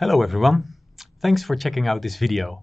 Hello everyone, thanks for checking out this video.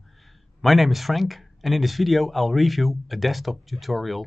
My name is Frank and in this video I'll review a desktop tutorial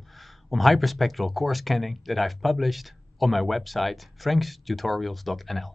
on hyperspectral core scanning that I've published on my website frankstutorials.nl.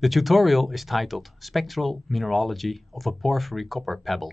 The tutorial is titled Spectral Mineralogy of a Porphyry Copper Pebble.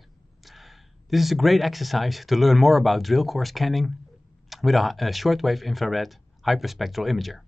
This is a great exercise to learn more about drill core scanning with a, a shortwave infrared hyperspectral imager.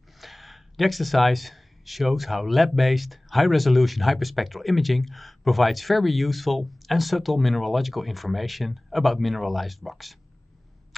The exercise shows how lab-based, high-resolution hyperspectral imaging provides very useful and subtle mineralogical information about mineralized rocks.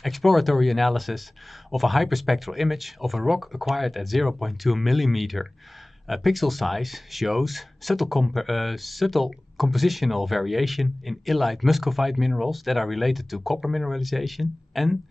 Exploratory analysis of a hyperspectral image of a rock acquired at 0.2 millimeter uh, pixel size shows subtle, comp uh, subtle compositional variation in illite muscovite minerals that are related to copper mineralization and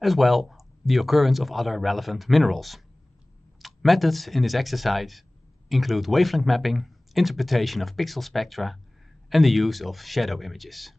as well the occurrence of other relevant minerals. Methods in this exercise include wavelength mapping, interpretation of pixel spectra, and the use of shadow images.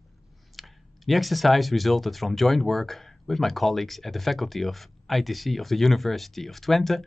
The exercise resulted from joint work with my colleagues at the Faculty of ITC of the University of Twente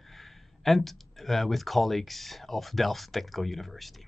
and uh, with colleagues of Delft Technical University.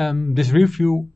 Um, this review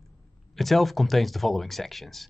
itself contains the following sections.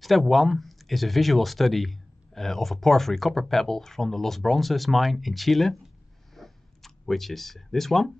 Step 1 is a visual study uh, of a porphyry copper pebble from the Los Bronces mine in Chile which is this one.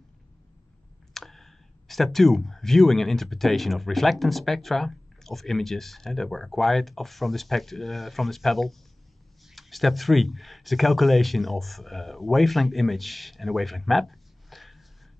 Step two, viewing and interpretation of reflectance spectra of images uh, that were acquired from, this uh, from this pebble. Step three is the calculation of uh, wavelength image and a wavelength map.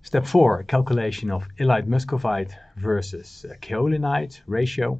Step four, a calculation of illite muscovite versus uh, kaolinite ratio.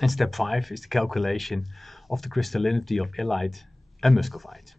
And step five is the calculation of the crystallinity of illite and muscovite.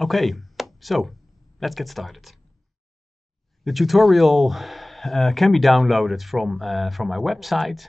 Okay, so let's get started. The tutorial uh, can be downloaded from, uh, from my website,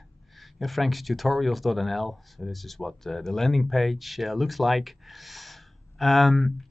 uh, frankstutorials.nl. So this is what uh, the landing page uh, looks like. Um,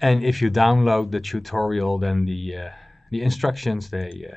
and if you download the tutorial, then the, uh, the instructions, they,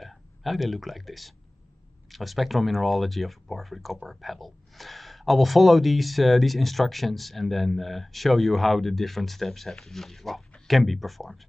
uh, they look like this. A spectral mineralogy of a porphyry copper pebble. I will follow these, these instructions and then show you how the different steps have to be, well, can be performed.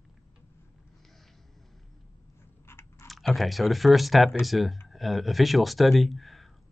Okay, so the first step is a, a, visual study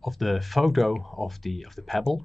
of the photo of the of the pebble.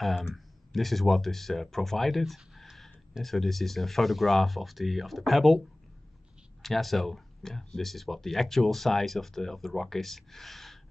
Um, this is what is uh, provided. Yeah, so this is a photograph of the of the pebble. Yeah, so yeah, this is what the actual size of the of the rock is.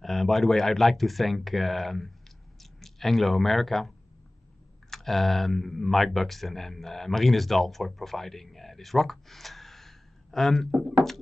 Uh, by the way, I'd like to thank um, Anglo America um, Mike Buxton and uh, Marinus for providing uh, this rock. Um,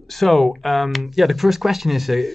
so um, yeah, the first question is uh,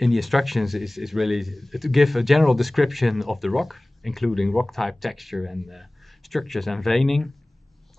in the instructions is, is really to give a general description of the rock, including rock type, texture, and uh, structures and veining.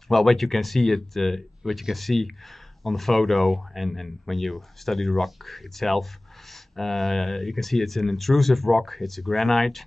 Well, what you can see it, uh, what you can see on the photo, and, and when you study the rock itself, uh, you can see it's an intrusive rock. It's a granite,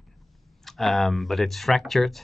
um, but it's fractured.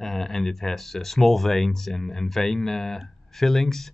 Uh, and it has uh, small veins and, and vein uh, fillings.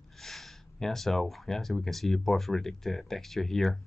Yeah, so yeah, so we can see a porphyritic texture here.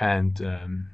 And um,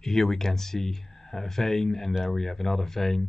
here we can see a vein, and there we have another vein.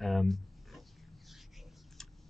Um,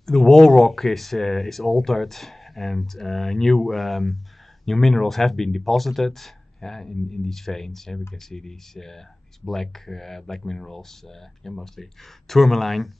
the wall rock is uh, is altered, and uh, new um, new minerals have been deposited yeah, in in these veins. Yeah, we can see these uh, these black uh, black minerals, uh, yeah, mostly tourmaline.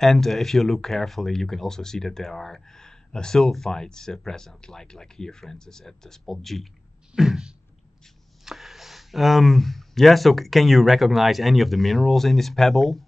And uh, if you look carefully, you can also see that there are sulfides present, like like here, for instance, at the spot G. um, yeah, so can you recognize any of the minerals in this pebble?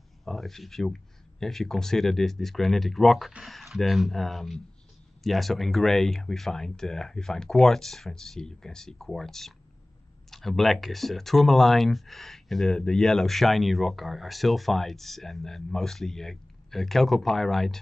if, if you if you consider this this granitic rock, then um, yeah, so in gray we find uh, we find quartz. For instance, here you can see quartz black is uh, tourmaline, and the, the yellow shiny rock are, are sulfides and, and mostly uh, uh, chalcopyrite.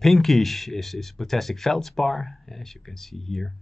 Pinkish is, is potassic feldspar, as you can see here.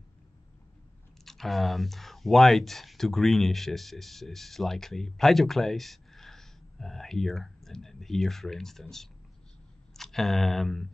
Um, white to greenish is, is, is likely plagioclase uh, here and, and, here, for instance. Um,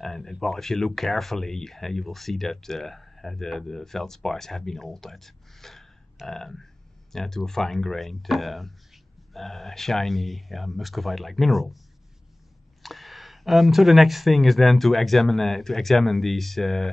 and, and, well, if you look carefully, uh, you will see that uh, the, the feldspars have been altered um, to a fine-grained, uh, uh, shiny muscovite-like mineral. Um, so the next thing is then to examine uh, to examine these uh,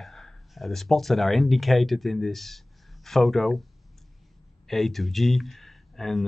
the spots that are indicated in this photo, A to G, and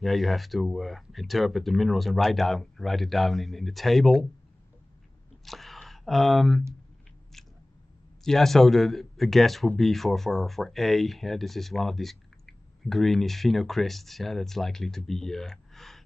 yeah, you have to interpret the minerals and write down write it down in, in the table. Um, yeah, so the, the guess would be for for for A. Yeah, this is one of these greenish phenocrysts. Yeah, that's likely to be uh,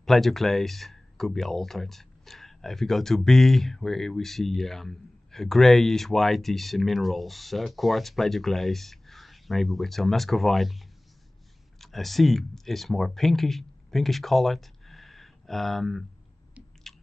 plagioclase. Could be altered. Uh, if we go to B, where we see um, grayish, whitish minerals, uh, quartz, plagioclase, maybe with some muscovite. Uh, C is more pinkish, pinkish colored. Um,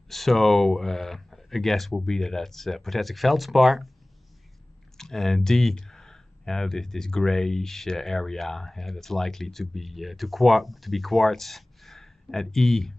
so uh, a guess will be that that's uh, potassic feldspar. And D, uh, this, this grayish uh, area yeah, that's likely to be uh, to, to be quartz. At E,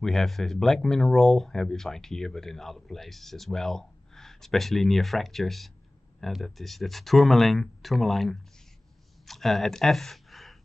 we have this black mineral we find here, but in other places as well, especially near fractures. Uh, that is that's tourmaline. Tourmaline. Uh, at F,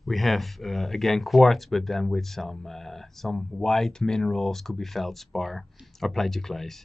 we have uh, again quartz, but then with some uh, some white minerals, could be feldspar or plagioclase.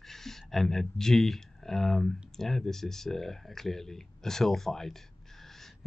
And at G, um, yeah, this is uh, clearly a sulfide.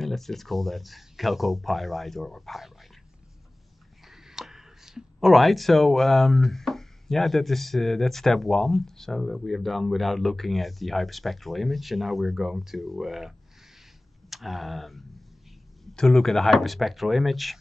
Yeah, let's let's call that chalcopyrite or, or pyrite. All right, so um, yeah, that is uh, that's step one. So that we have done without looking at the hyperspectral image, and now we're going to uh, um, to look at a hyperspectral image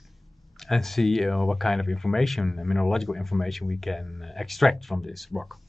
and see uh, what kind of information, mineralogical information, we can uh, extract from this rock.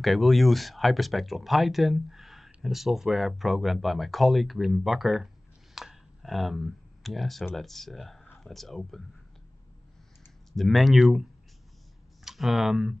Okay, we'll use Hyperspectral Python and the software programmed by my colleague Wim Bakker. Um, yeah, so let's uh, let's open the menu. Um,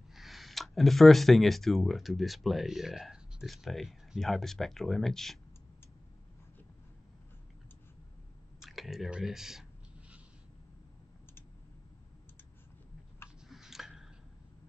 and the first thing is to uh, to display uh, display the hyperspectral image. Okay, there it is.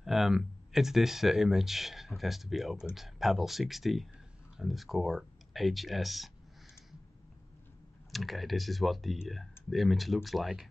Um, it's this uh, image that has to be opened. Pebble 60 underscore HS. Okay, this is what the, uh, the image looks like.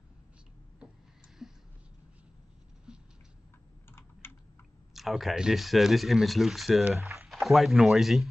Okay, this uh, this image looks uh, quite noisy.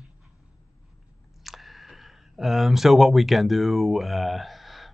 Um, so what we can do, uh,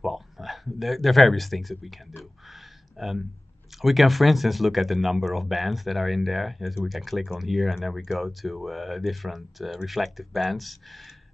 well, there, there, are various things that we can do. Um, we can, for instance, look at the number of bands that are in there. So we can click on here and then we go to uh, different uh, reflective bands.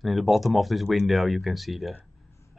And in the bottom of this window, you can see the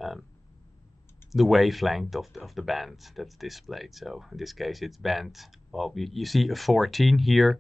um, the wavelength of the, of the band that's displayed. So in this case, it's band, well, you, you see a 14 here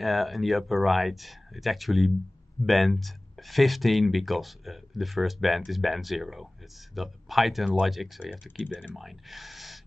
uh, in the upper right. It's actually band 15 because uh, the first band is band zero. It's the Python logic, so you have to keep that in mind.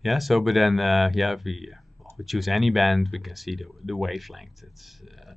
Yeah, so but then uh, yeah, if we, well, we choose any band, we can see the, the wavelength. It's uh,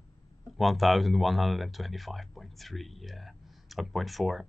1125.3 uh, or 0.4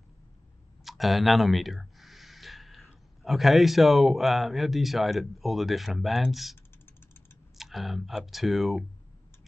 uh, nanometer. Okay, so uh, yeah, these are the, all the different bands um, up to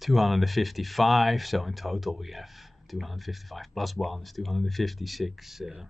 255. So in total we have 255 plus 1 is 256 uh,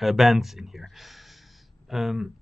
uh, bands in here. Um,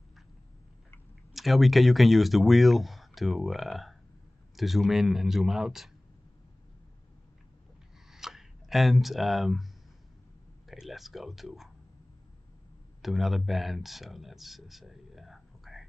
yeah, we can. You can use the wheel to uh, to zoom in and zoom out. And um, okay, let's go to to another band. So let's uh, say uh, okay,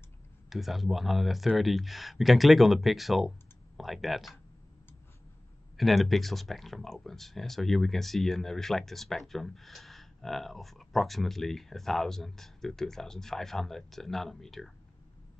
2130. We can click on the pixel like that, and then the pixel spectrum opens. Yeah, so here we can see a reflective spectrum of approximately 1000 to 2500 nanometer.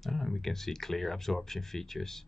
Uh, and we can see clear absorption features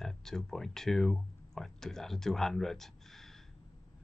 at 2.2 or 2200,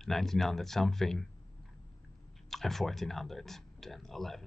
1900 something, and 1400, then 11.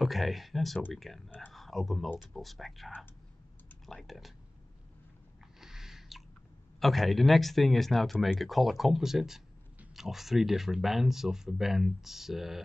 Okay, yeah, so we can uh, open multiple spectra like that. Okay, the next thing is now to make a color composite of three different bands of bands uh,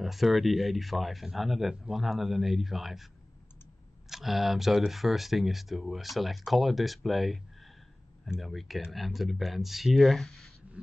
uh, 30, 85 and 100, 185. Um, so the first thing is to uh, select color display and then we can enter the bands here.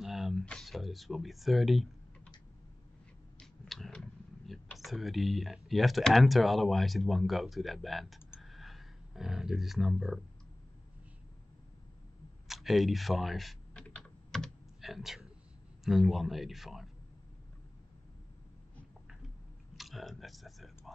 Um, so this will be 30. Um, yep, 30. You have to enter, otherwise it won't go to that band. Uh, this is number 85, enter, and 185. And that's the third one,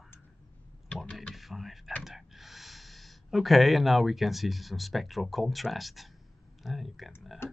185, enter. Okay, and now we can see some spectral contrast. Uh, you can uh,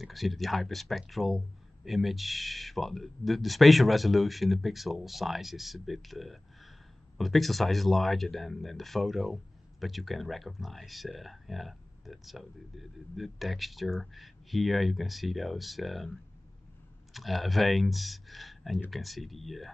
you can see that the hyperspectral image, well, the, the, the, spatial resolution, the pixel size is a bit, uh, well, the pixel size is larger than, than the photo, but you can recognize, uh, yeah, that so the, the, the, texture here you can see those um, uh, veins, and you can see the, uh,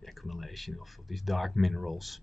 the accumulation of, of, these dark minerals.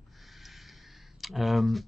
Um,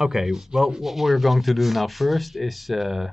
okay, well, what we're going to do now first is uh,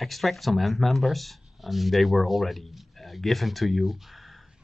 extract some end members. I mean, they were already uh, given to you.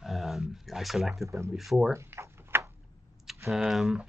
Um, I selected them before. Um,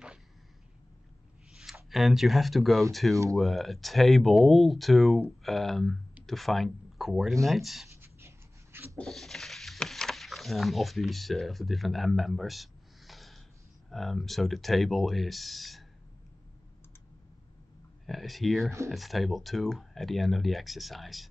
and you have to go to uh, a table to um, to find coordinates um, of these uh, of the different end members. Um, so the table is is here. It's table two at the end of the exercise.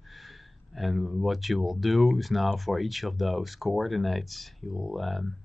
And what you will do is now for each of those coordinates, you'll um,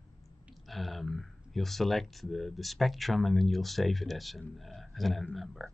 um, you'll select the, the spectrum and then you'll save it as an uh, as an end member.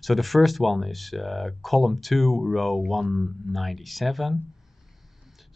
So the first one is uh, column 2, row 197.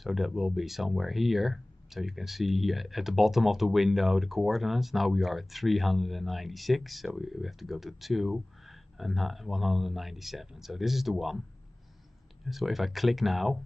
So that will be somewhere here. So you can see at the bottom of the window the coordinates. Now we are at 396, so we, we have to go to 2 and 197. So this is the one. So if I click now,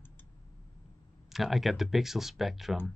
I get the pixel spectrum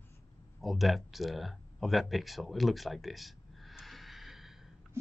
of that uh, of that pixel. It looks like this.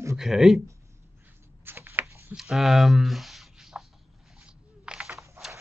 Okay. Um,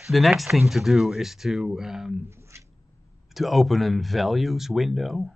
the next thing to do is to um, to open a values window.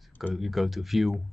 So go, you go to view,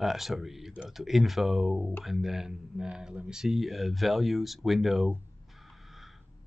uh, sorry, you go to info and then uh, let me see, values window.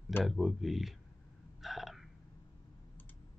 That would be um,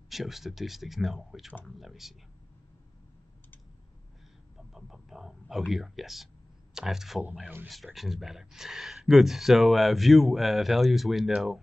show statistics. No, which one? Let me see. Bum, bum, bum, oh, here, yes. I have to follow my own instructions better. Good. So uh, view uh, values window.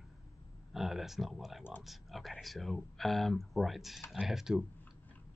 Uh, that's not what I want. Okay. So um, right, I have to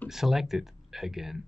select it again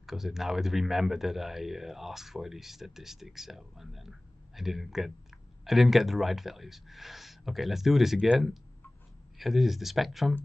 because it, now it remembered that I uh, asked for these statistics. So and then I didn't get I didn't get the right values. Okay. Let's do this again. Yeah, this is the spectrum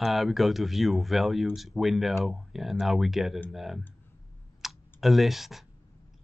uh, we go to view values window yeah now we get an um, a list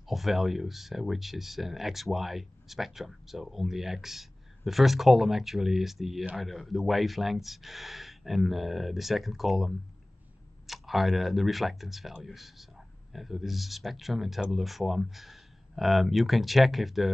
of values uh, which is an xy spectrum. So on the x the first column actually is the are the, the wavelengths and uh, the second column are the, the reflectance values. So, yeah, so this is a spectrum in tabular form. Um, you can check if the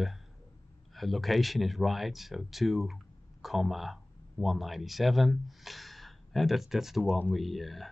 uh, location is right. So 2 comma 197 yeah, that's that's the one we uh,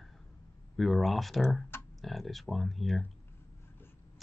we were after. Uh, this one here.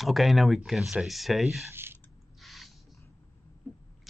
Okay, now we can say save,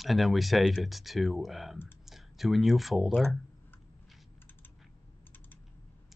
and then we save it to um, to a new folder.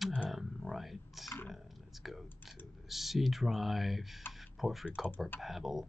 Um, right, uh, let's go to the C drive, porphyry copper pebble,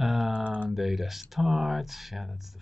uh, data start. Yeah, that's the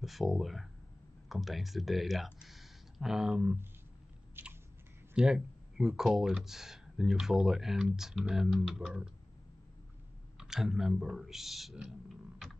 the folder contains the data. Um, yeah, we'll call it the new folder end member end members um,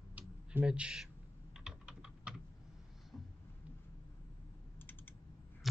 image.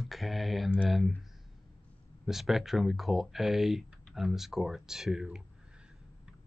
Okay, and then the spectrum we call A underscore 2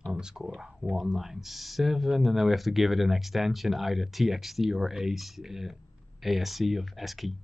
underscore 197 and then we have to give it an extension either txt or AC, uh, ASC of ASCII.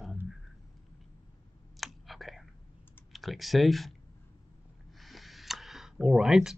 Um, okay, click Save. All right.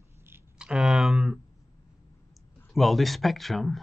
Um, well, this spectrum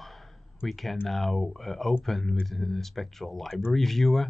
we can now uh, open within the spectral library viewer.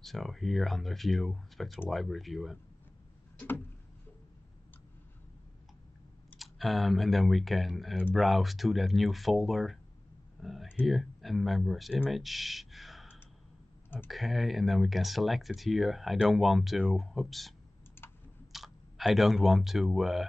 So here under View, Spectral Library Viewer. Um, and then we can uh, browse to that new folder uh, here end members image. Okay, and then we can select it here. I don't want to, oops, I don't want to uh,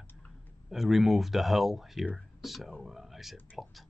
remove the hull here. So uh, I say plot,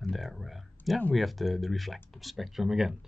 and there, uh, yeah, we have the, the reflective spectrum again.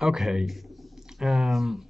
Okay. Um,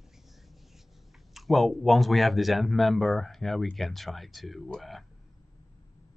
well, once we have this end member, yeah, we can try to uh,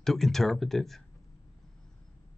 to interpret it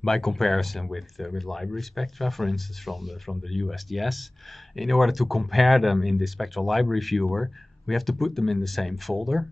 by comparison with uh, with library spectra, for instance, from the from the USGS. In order to compare them in the spectral library viewer, we have to put them in the same folder.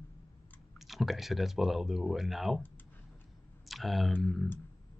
Okay, so that's what I'll do uh, now. Um,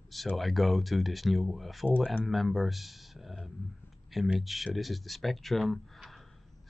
so I go to this new uh, folder end members um, image. So this is the spectrum.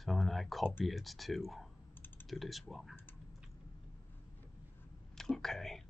So and I copy it to to this one. Okay.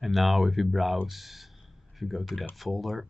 And now if we browse, if we go to that folder,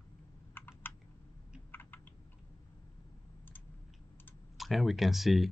and we can see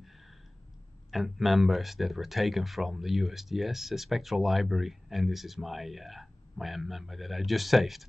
end members that were taken from the USGS spectral library, and this is my uh, my member that I just saved.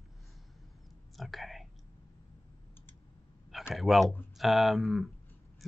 Okay. Okay. Well. Um,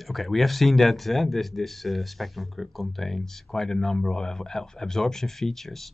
okay, we have seen that uh, this this uh, spectrum contains quite a number of, of absorption features,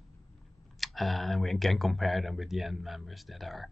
uh, and we can compare them with the end members that are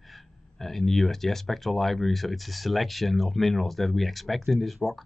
uh, in the USGS spectral library. So it's a selection of minerals that we expect in this rock.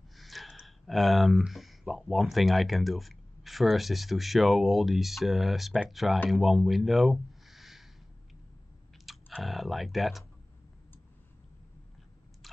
Um, well, one thing I can do first is to show all these uh, spectra in one window, uh, like that.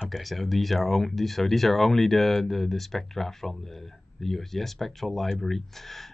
Okay, so these are these, so these are only the, the, the spectra from the, the USGS spectral library,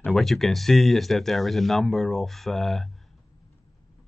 and what you can see is that there is a number of uh,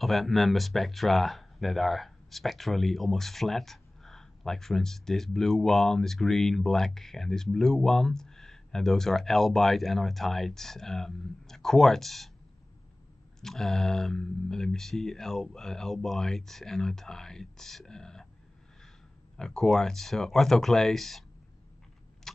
of member spectra that are spectrally almost flat, like for instance this blue one, this green, black, and this blue one and those are albite, anorthite, um, quartz. Um, let me see, Al, uh, albite, anorthite, uh, uh, quartz, uh, orthoclase.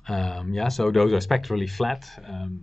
Um, yeah, so those are spectrally flat. Um,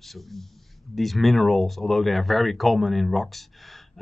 so these minerals, although they are very common in rocks,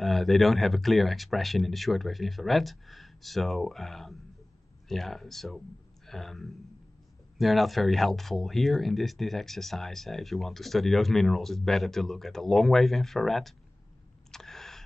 uh, they don't have a clear expression in the shortwave infrared. So um, yeah, so um, they're not very helpful here in this, this exercise. Uh, if you want to study those minerals, it's better to look at the long wave infrared.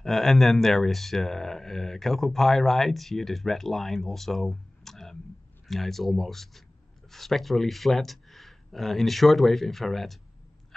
Uh, and then there is uh, uh, chalcopyrite. Here, this red line also, um, yeah, it's almost spectrally flat. Uh, in the shortwave infrared,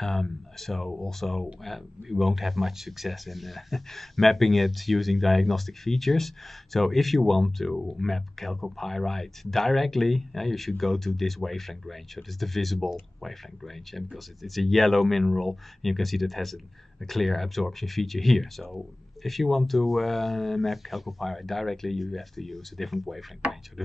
um, so also uh, we won't have much success in uh, mapping it using diagnostic features. So if you want to map chalcopyrite directly, uh, you should go to this wavelength range. So this is the visible wavelength range, and because it, it's a yellow mineral, you can see that has a, a, clear absorption feature here. So if you want to uh, map chalcopyrite directly, you have to use a different wavelength range, so the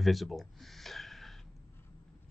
visible.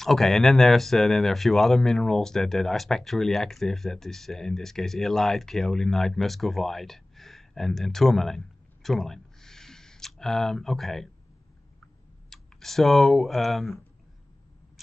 Okay, and then there's uh, then there are a few other minerals that, that are spectrally active. That is uh, in this case illite, kaolinite, muscovite, and and tourmaline. Tourmaline. Um, okay. So um,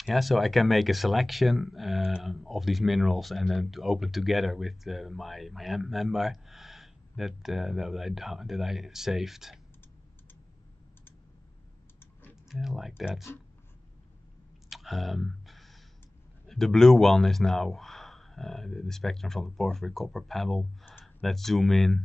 yeah, so I can make a selection uh, of these minerals and then to open together with uh, my my member that uh, that I that I saved. Yeah, like that. Um, the blue one is now uh, the, the, spectrum from the porphyry copper pebble. Let's zoom in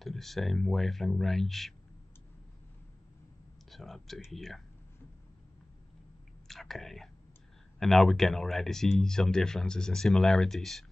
to the same wavelength range. So up to here. Okay. And now we can already see some differences and similarities.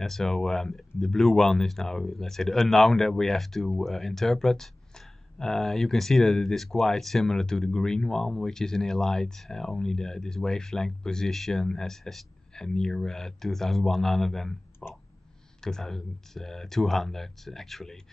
Yeah, so um, the blue one is now, let's say, the unknown that we have to uh, interpret. Uh, you can see that it is quite similar to the green one, which is an illite. Uh, only the, this wavelength position has, has near uh, 2100 and well 2200 actually.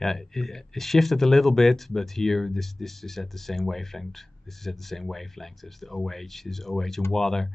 Yeah, it, it, shifted a little bit, but here this this is at the same wavelength. This is at the same wavelength as the OH. This is OH in water,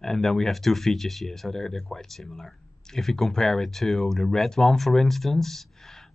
and then we have two features here, so they're they're quite similar. If we compare it to the red one, for instance,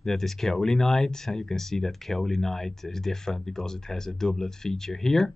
that is kaolinite. And you can see that kaolinite is different because it has a doublet feature here,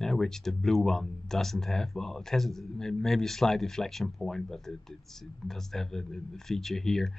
uh, which the blue one doesn't have. Well, it has a, maybe a slight inflection point, but it, it doesn't have a, a feature here.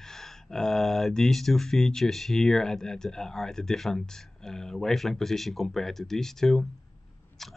Uh, these two features here at, at, are at a different uh, wavelength position compared to these two.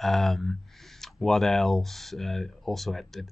Um, what else? Uh, also at, at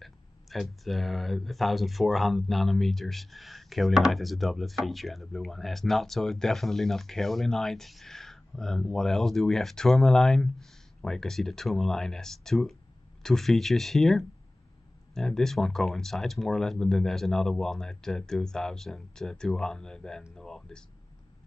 at uh, 1400 nanometers, kaolinite has a doublet feature and the blue one has not, so it's definitely not kaolinite. Um, what else do we have? Tourmaline. Well, you can see the tourmaline has two two features here. And this one coincides more or less, but then there's another one at uh, 2200 and well, this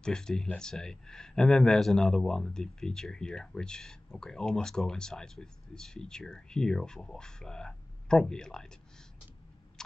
50, let's say. And then there's another one, deep feature here, which okay almost coincides with this feature here of, of, of uh, probably illite.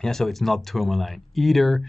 Yeah, so it's not tourmaline either.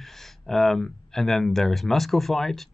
Um, and then there is muscovite,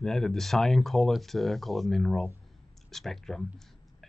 yeah, the, the cyan colored, uh, colored mineral spectrum.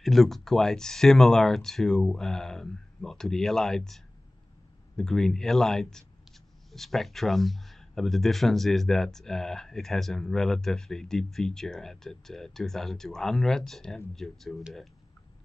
It looks quite similar to um, well, to the illite, the green illite spectrum, uh, but the difference is that uh, it has a relatively deep feature at, at uh, 2200 yeah, due to the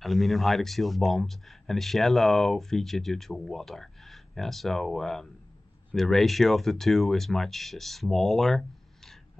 aluminum hydroxyl bond and a shallow feature due to water. Yeah, so um, the ratio of the two is much smaller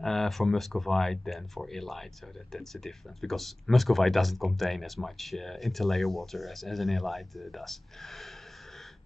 uh, for muscovite than for illite. So that, that's the difference because muscovite doesn't contain as much uh, interlayer water as, as an illite uh, does.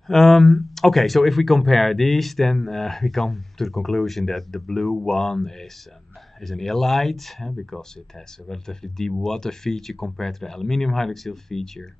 Um, okay, so if we compare these, then uh, we come to the conclusion that the blue one is um, is an illite uh, because it has a relatively deep water feature compared to the aluminium hydroxyl feature.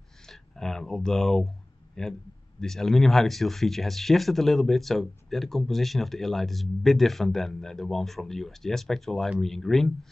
Um, although yeah, this aluminium hydroxyl feature has shifted a little bit, so the composition of the illite is a bit different than uh, the one from the USGS spectral library in green.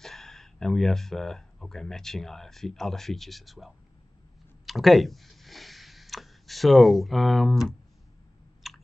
And we have, uh, okay, matching fe other features as well. Okay, so um,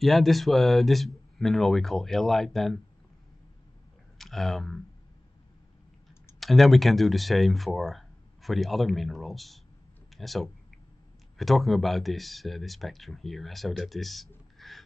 yeah, this uh, this mineral we call illite then. Um, and then we can do the same for for the other minerals. Yeah, so we're talking about this uh, this spectrum here. Uh, so that is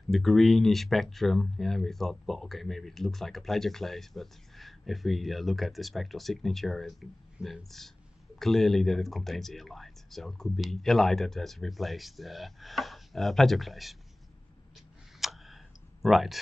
the greenish spectrum. Yeah, we thought, well, okay, maybe it looks like a plagioclase, but if we uh, look at the spectral signature, it, it's clearly that it contains illite. So it could be illite that has replaced uh, plagioclase. Right.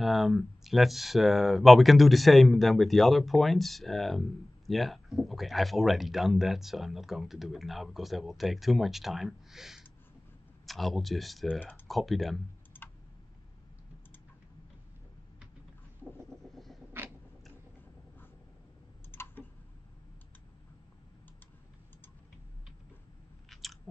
Um, let's, uh, well, we can do the same then with the other points. Um, yeah, okay, I've already done that, so I'm not going to do it now because that will take too much time. I will just uh, copy them.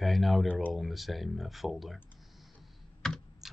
Okay, now they're all in the same uh, folder.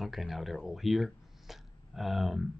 Okay, now they're all here. Um,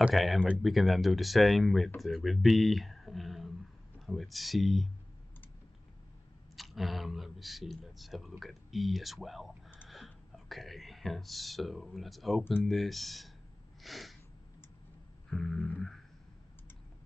okay, and we, we, can then do the same with uh, with B, um, with C. Um, let me see, let's have a look at E as well. Okay, yeah, so let's open this. Hmm.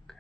Okay.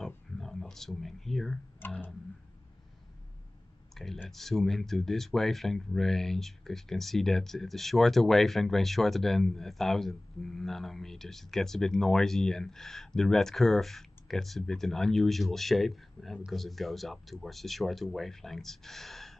Oh, no, not zooming here. Um, Okay, let's zoom into this wavelength range because you can see that a shorter wavelength range, shorter than a thousand nanometers. It gets a bit noisy and the red curve gets a bit an unusual shape uh, because it goes up towards the shorter wavelengths.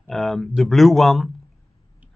Um, the blue one,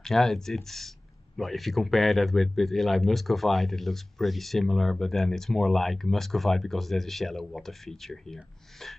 yeah, it's, it's well, if you compare that with, with illite muscovite, it looks pretty similar, but then it's more like muscovite because there's a shallow water feature here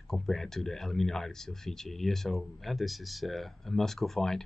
compared to the aluminum hydroxyl feature here. So uh, this is uh, a muscovite.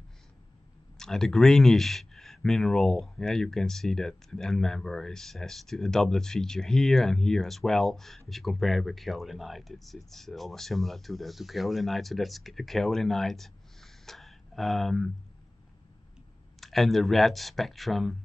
Uh, the greenish mineral, yeah, you can see that the end member is has a doublet feature here and here as well. If you compare it with kaolinite, it's it's almost similar to the to kaolinite. So that's kaolinite. Um, and the red spectrum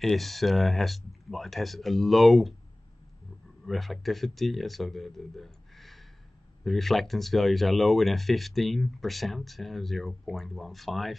is uh, has well, it has a low reflectivity, yeah, so the, the, the, the, reflectance values are lower than 15%, uh, 0.15.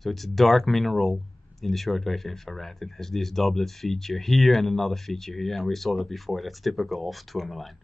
So it's a dark mineral in the shortwave infrared. It has this doublet feature here and another feature here, and we saw that before. That's typical of tourmaline.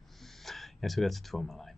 Yeah, so that's tourmaline.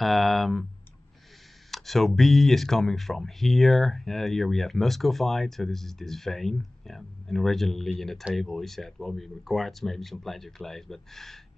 Um, so B is coming from here. Uh, here we have muscovite, so this is this vein. Yeah. And originally in the table we said, well, we required maybe some plagioclase, but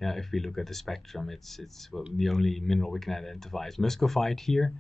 yeah, if we look at the spectrum, it's it's well, the only mineral we can identify is muscovite here.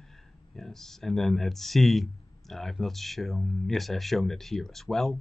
Yes, and then at C, uh, I've not shown. Yes, I've shown that here as well.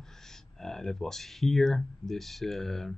Uh, that was here. This uh,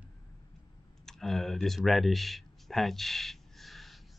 uh, this reddish patch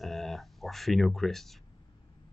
uh, or phenocryst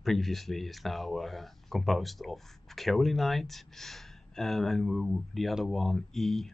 previously is now uh, composed of of kaolinite. Um, and the other one, E,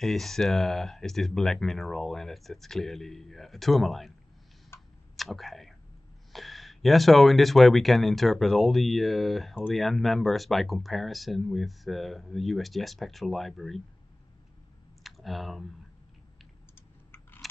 is uh, is this black mineral, and it's, it's clearly uh, a tourmaline. Okay. Yeah, so in this way we can interpret all the uh, all the end members by comparison with uh, the USGS spectral library. Um,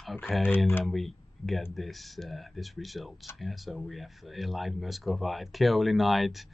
okay, and then we get this uh, this result. Yeah, so we have illite, muscovite, kaolinite,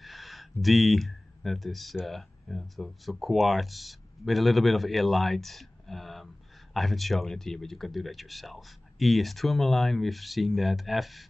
D. That is uh, yeah, so so quartz with a little bit of illite. Um, I haven't shown it here, but you can do that yourself. E is tourmaline. We've seen that. F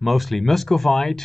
mostly muscovite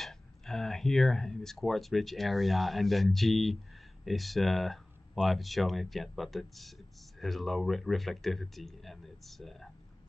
uh, here in this quartz rich area, and then G is uh, well, I haven't shown it yet, but it's, it's has a low re reflectivity and it's uh,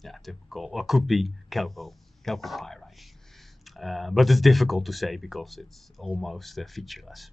yeah typical or could be chalco chalcopyrite, uh, but it's difficult to say because it's almost uh, featureless.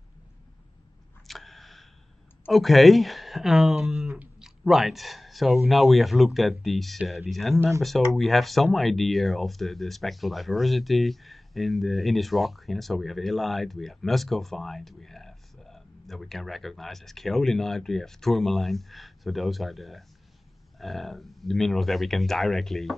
Okay, um, right. So now we have looked at these uh, these end members, so we have some idea of the, the spectral diversity in the in this rock. Know, so we have illite, we have muscovite, we have um, that we can recognize as kaolinite, we have tourmaline. So those are the the minerals that we can directly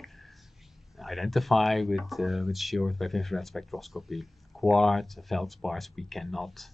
identify with uh, with short wave infrared spectroscopy. Quartz, feldspars, we cannot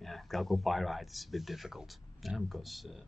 yeah, chalcopyrite is a bit difficult yeah, because uh,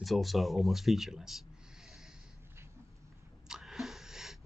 it's also almost featureless.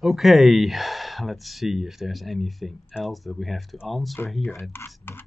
Okay, let's see if there's anything else that we have to answer here at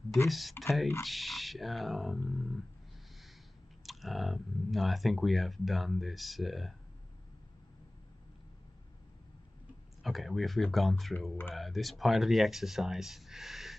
this stage. Um, um, no, I think we have done this. Uh, okay, we've we've gone through uh, this part of the exercise.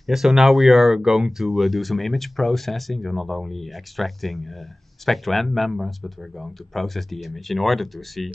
Yeah, so now we are going to uh, do some image processing. So not only extracting uh, spectral end members, but we're going to process the image in order to see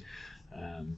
um,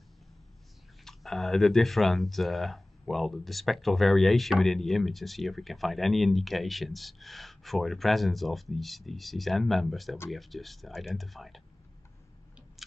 uh, the different, uh, well, the, the, spectral variation within the image and see if we can find any indications for the presence of these, these, these end members that we have just identified.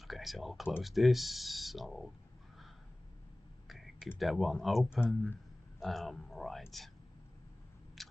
Okay, so I'll close this. I'll keep that one open. Um, right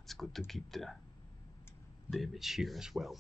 it's good to keep the, the image here as well.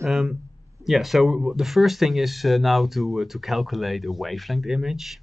Um, yeah, so the first thing is uh, now to, uh, to calculate a wavelength image.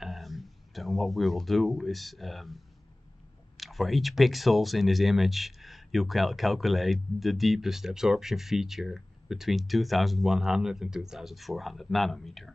Um, so what we will do is um, for each pixels in this image, you cal calculate the deepest absorption feature between 2100 and 2400 nanometer.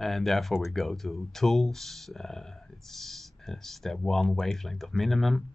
And therefore we go to tools, uh, it's step one wavelength of minimum.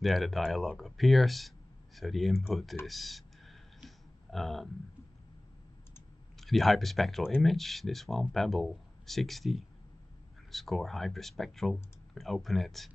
There the dialog appears. So the input is um, the hyperspectral image, this one, Pebble 60, score hyperspectral. We open it.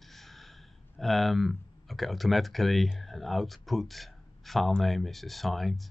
Um, okay, automatically an output file name is assigned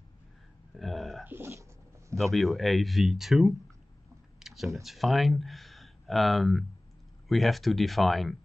uh, WAV2, so that's fine um, we have to define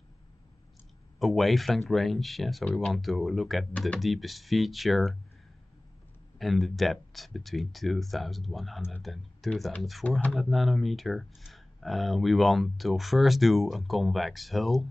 a wavelength range. Yeah? So we want to look at the deepest feature and the depth between 2100 and 2400 nanometer. Uh, we want to first do a convex hull,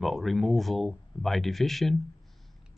well, removal by division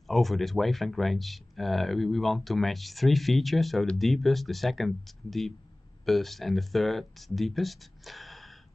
over this wavelength range. Uh, we, we want to match three features, so the deepest, the second deepest, and the third deepest.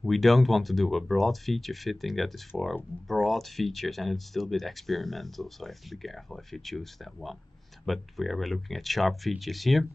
We don't want to do a broad feature fitting that is for broad features and it's still a bit experimental. So you have to be careful if you choose that one. But we're, we're looking at sharp features here.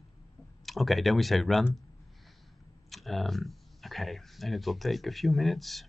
Okay then we say run. Um, okay and it will take a few minutes.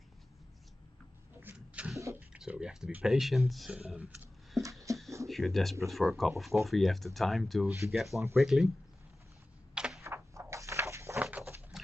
So we have to be patient. Um, if you're desperate for a cup of coffee you have the time to, to get one quickly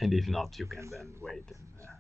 and if not you can then wait and uh,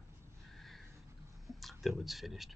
till it's finished.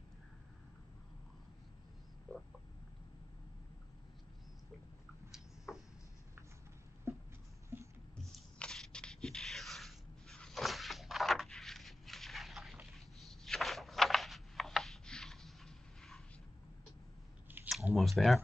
Almost there.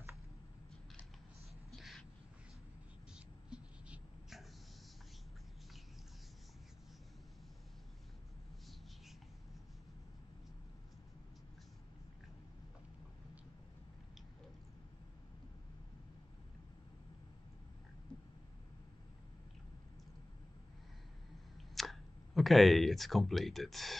Okay, it's completed.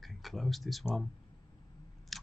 Can close this one.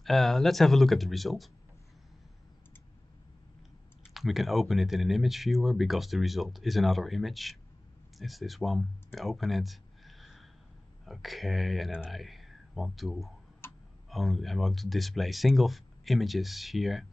Uh, let's have a look at the result. We can open it in an image viewer because the result is another image. It's this one. We open it. Okay, and then I want to only I want to display single images here.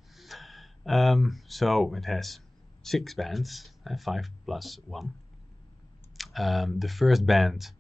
Um, so it has six bands, uh, five plus one. Um, the first band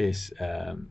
is um,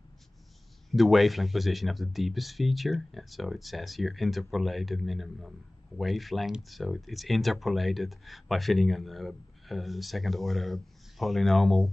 the wavelength position of the deepest feature. Yeah, so it says here interpolated minimum wavelength. So it, it's interpolated by fitting a, a second order polynomial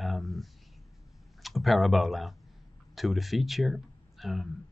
um, a parabola to the feature. Um,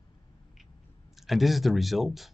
and this is the result.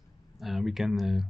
Uh, we can uh,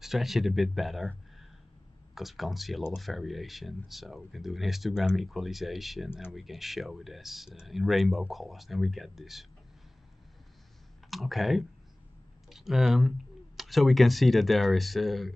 stretch it a bit better because we can't see a lot of variation. So we can do an histogram equalization and we can show it as uh, in rainbow colors. and we get this. Okay. Um, so we can see that there is uh,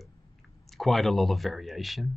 quite a lot of variation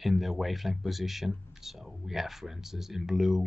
in the wavelength position. So we have, for instance, in blue,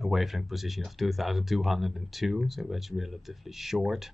a wavelength position of 2202, so that's relatively short.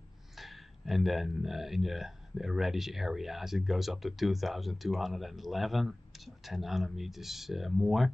And then uh, in the, the, reddish areas, it goes up to 2211, so 10 nanometers uh, more.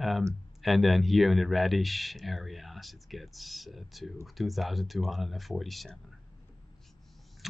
Um, and then here in the reddish areas, it gets uh, to 2247.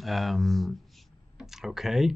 Um, okay.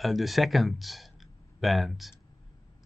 Uh, the second band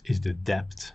is the depth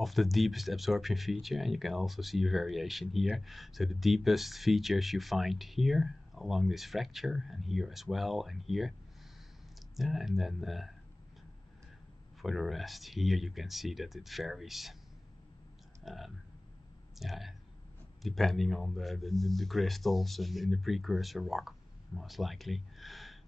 of the deepest absorption feature and you can also see a variation here. So the deepest features you find here along this fracture and here as well and here. Yeah, and then uh, for the rest here you can see that it varies. Um, yeah, depending on the, the, the crystals and in the precursor rock most likely.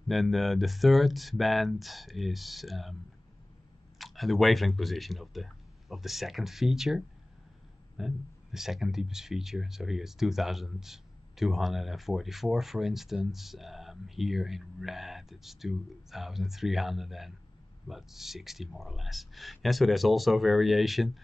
Then the, the third band is um, the wavelength position of the of the second feature, and the second deepest feature. So here it's 2244, for instance. Um, here in red it's 2360 more or less. Yeah, so there's also variation.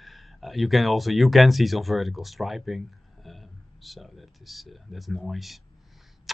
Uh, you can also you can see some vertical striping, um, so that is uh, that's noise.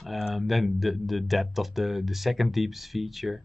Um, then the, the depth of the, the second deepest feature.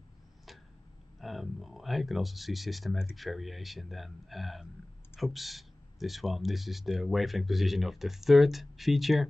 Um, you can also see systematic variation then. Um, oops, this one, this is the wavelength position of the third feature.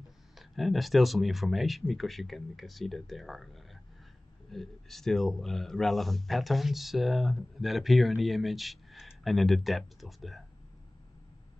And there's still some information because you can, you can see that there are uh, uh, still uh, relevant patterns uh, that appear in the image. And then the depth of the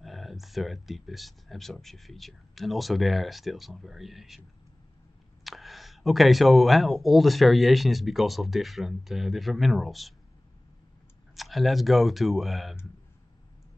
uh, third deepest absorption feature. And also there is still some variation. Okay, so uh, all this variation is because of different different minerals. And let's go to um,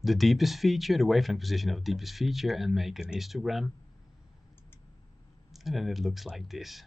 the deepest feature, the wavelength position of the deepest feature, and make an histogram. And then it looks like this.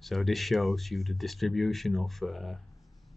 So this shows you the distribution of uh,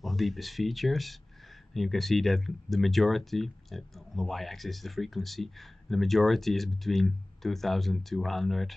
of deepest features. And you can see that the majority, uh, on the y-axis is the frequency, the majority is between 2200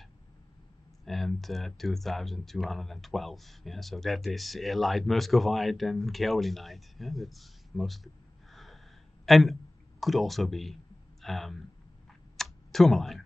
and uh, 2212. Yeah, so that is illite muscovite and kaolinite. Yeah, that's mostly, and could also be um, tourmaline.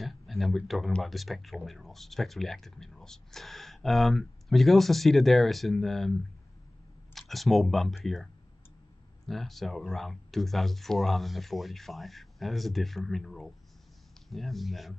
Yeah, and then we're talking about the spectral minerals, spectrally active minerals. Um, but you can also see that there is an, um, a small bump here. Yeah, so around 2445. That is a different mineral. Yeah, and, uh,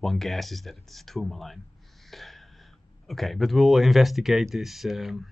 one guess is that it's tourmaline. Okay, but we'll investigate this um,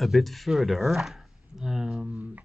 a bit further. Um,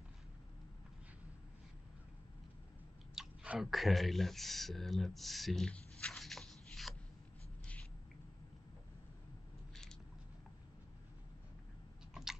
okay, let's uh, let's see.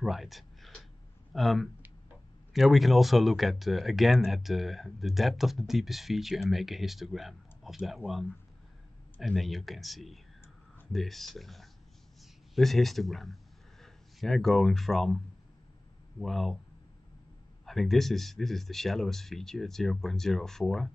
Right. Um, yeah, we can also look at uh, again at the, the depth of the deepest feature and make a histogram of that one and then you can see this uh, this histogram yeah going from well I think this is this is the shallowest feature at 0.04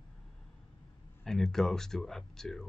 and it goes to up to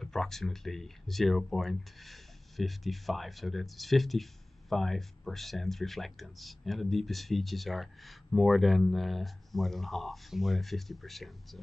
approximately 0.55 so that's 55 percent reflectance. Yeah, the deepest features are more than uh, more than half, more than 50% uh,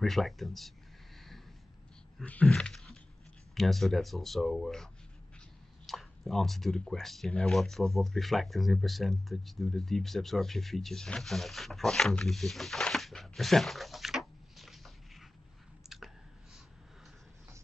reflectance. yeah, so that's also uh, the answer to the question. Uh, what, what what reflectance in percentage do the deepest absorption features have? And that's approximately 55%.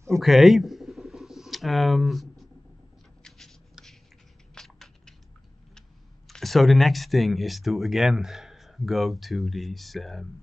Okay. Um, so the next thing is to again go to these um,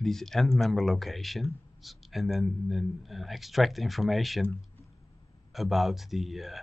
these end member locations and then then uh, extract information about the uh,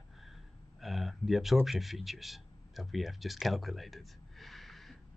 uh, the absorption features that we have just calculated.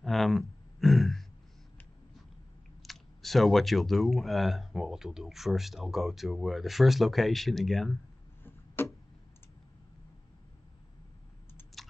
Um, so what you'll do, uh, well, what we'll do first, I'll go to uh, the first location again.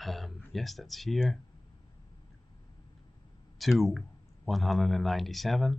Um, yes, that's here. To 197.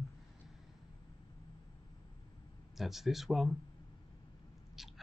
That's this one.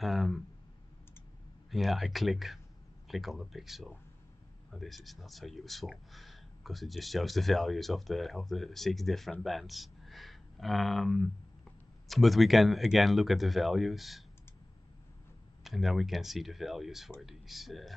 Um, yeah, I click click on the pixel. this is not so useful because it just shows the values of the of the six different bands. Um, but we can again look at the values and then we can see the values for these uh,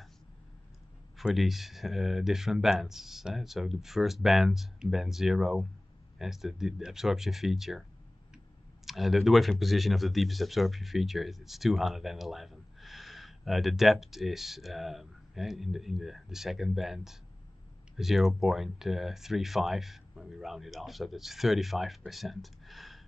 for these uh, different bands. Uh, so the first band, band zero, has the, the absorption feature. Uh, the, the, wavelength position of the deepest absorption feature is it's 211. Uh, the depth is um, in the in the, the second band 0.35 when we round it off, so that's 35%.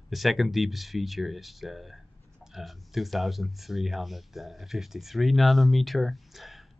The second deepest feature is uh, um, 2353 nanometer,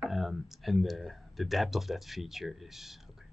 um, and the, the depth of that feature is okay,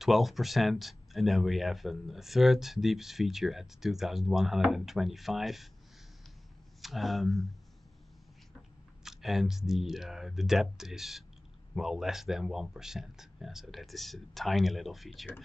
12%. And then we have an, a third deepest feature at 2125. Um, and the uh, the depth is well less than 1%. Yeah, so that is a tiny little feature.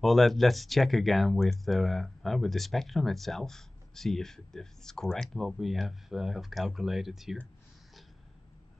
Well, let, let's check again with, uh, uh, with the spectrum itself, see if, if it's correct what we have, uh, have calculated here.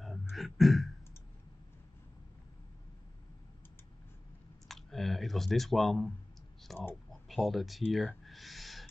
Um, uh, it was this one, so I'll plot it here.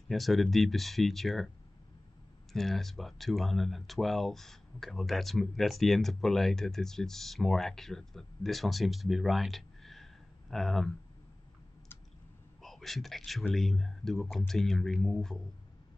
Yeah, so the deepest feature, yeah, it's about 212 Okay, well that's that's the interpolated. It's it's more accurate, but this one seems to be right. Um, well, we should actually do a continuum removal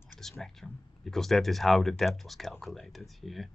of the spectrum because that is how the depth was calculated here.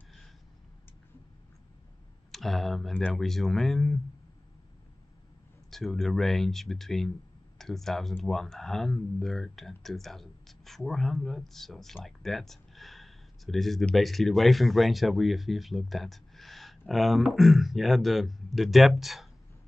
Um, and then we zoom in to the range between 2100 and 2400 so it's like that so this is the basically the wavelength range that we have, we've looked at. Um, yeah, the the depth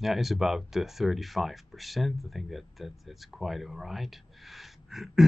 yeah is about uh, 35 percent. I think that, that that's quite all right.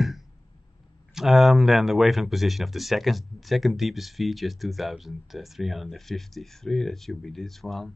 um, then the wavelength position of the second second deepest feature is 2353. That should be this one.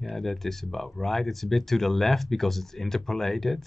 Yeah, that is about right. It's a bit to the left because it's interpolated.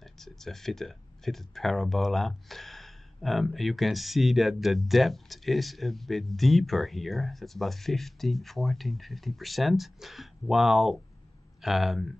It's it's a fitted fitted parabola um, you can see that the depth is a bit deeper here. It's about 15, 14, 15%, while um,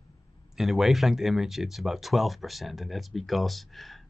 in the wavelength image it's about 12%, and that's because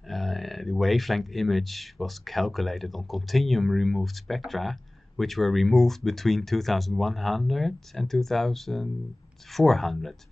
uh, the wavelength image was calculated on continuum removed spectra, which were removed between 2100 and 2400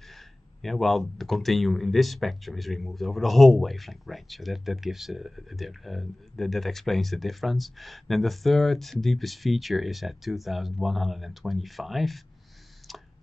yeah, while the continuum in this spectrum is removed over the whole wavelength range. So that, that gives a, a, a uh, that, that explains the difference. Then the third deepest feature is at 2125.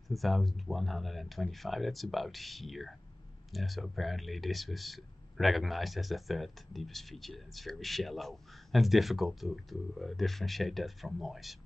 2125, that's about here. Yeah, so apparently this was recognized as the third deepest feature. It's very shallow and it's difficult to, to uh, differentiate that from noise.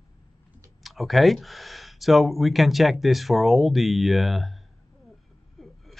Okay, so we can check this for all the uh,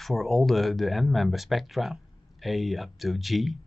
for all the, the end member spectra, A up to G.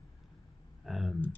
Um,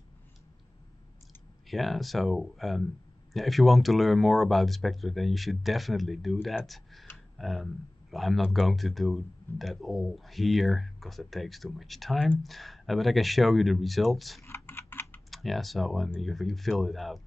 yeah, so um, yeah, if you want to learn more about the spectra, then you should definitely do that. Um, I'm not going to do that all here because it takes too much time, uh, but I can show you the results. Yeah, so when you, you fill it out,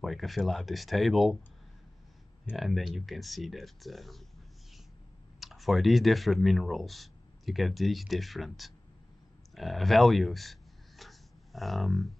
well, you can fill out this table, yeah, and then you can see that uh, for these different minerals, you get these different uh, values. Um,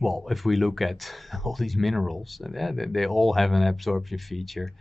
well, if we look at all these minerals, they, they all have an absorption feature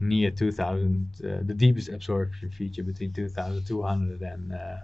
near 2000, uh, the deepest absorption feature between 2200 and, uh,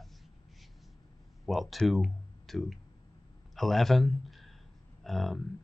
well, 2 to 11. Um,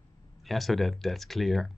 yeah, so that, that's clear.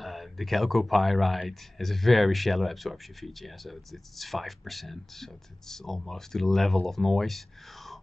Uh, the chalcopyrite has a very shallow absorption feature, so it's, it's 5%, so it's almost to the level of noise,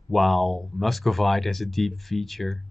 while muscovite has a deep feature,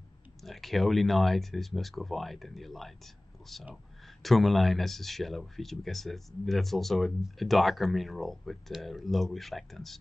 uh, kaolinite is muscovite and illite also. Tourmaline has a shallow feature because that's, that's also a, a, darker mineral with uh, low reflectance.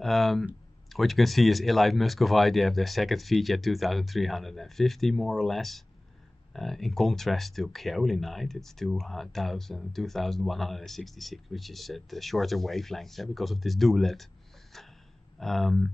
Um, what you can see is illite muscovite, they have their second feature at 2350 more or less. Uh, in contrast to kaolinite, it's 2000, 2166, which is at shorter wavelength yeah, because of this doublet. Um,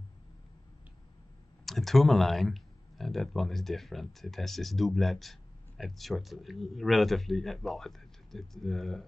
and tourmaline, uh, that one is different. It has this doublet at short, relatively, uh, well, uh,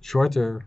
shorter,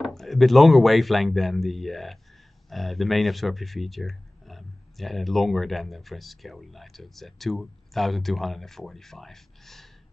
a bit longer wavelength than the uh, uh, the main absorption feature. Yeah, longer than, the instance kaolinite. So it's at 2245.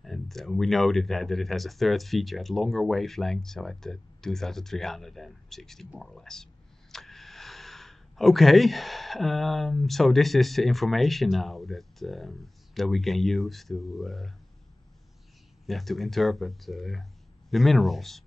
And uh, we know that, that it has a third feature at longer wavelength, so at the 2360 more or less. Okay, um, so this is information now that um, that we can use to uh, yeah to interpret uh, the minerals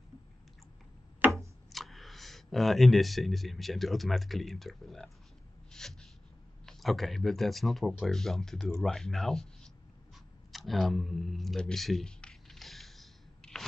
uh, in this in this image and to automatically interpret that. Okay, but that's not what we're going to do right now. Um, let me see.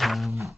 Um,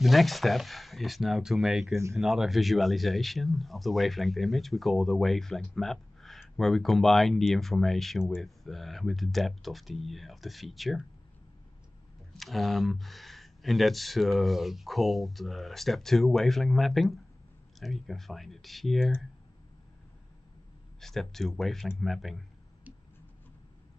the next step is now to make an, another visualization of the wavelength image. We call a wavelength map, where we combine the information with uh, with the depth of the uh, of the feature. Um, and that's uh, called uh, step two wavelength mapping. So you can find it here. Step two wavelength mapping.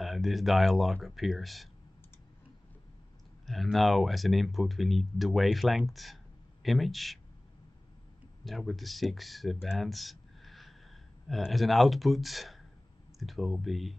Uh, this dialog appears. And now as an input we need the wavelength image yeah, with the six uh, bands. Uh, as an output it will be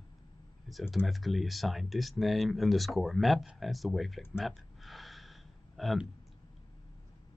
it's automatically assigned this name underscore map that's the wavelength map um,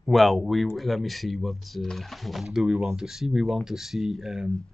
well, we let me see what, uh, what, do we want to see. We want to see um,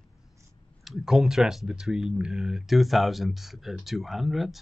contrast between uh, 2200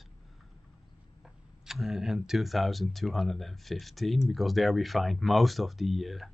uh, and 2215 because there we find most of the uh,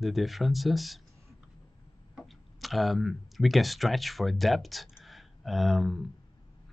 the differences. Um, we can stretch for depth, um,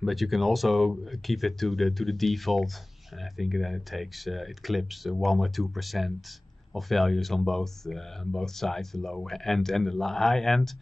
but you can also keep it to the to the default I think that it takes uh, it clips one or two percent of values on both uh, on both sides, the low end and the high end,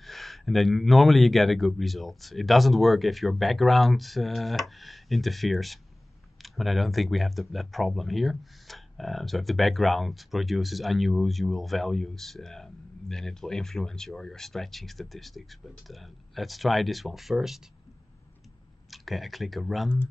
and then normally you get a good result. It doesn't work if your background uh, interferes, but I don't think we have the, that problem here. Um, so if the background produces unusual values, um, then it will influence your, your stretching statistics. But uh, let's try this one first. Okay, I click a run.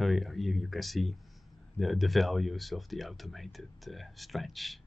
Yeah, you, you can see the, the values of the automated uh, stretch,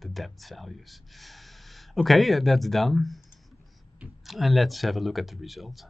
the depth values. Okay, uh, that's done. And let's have a look at the result.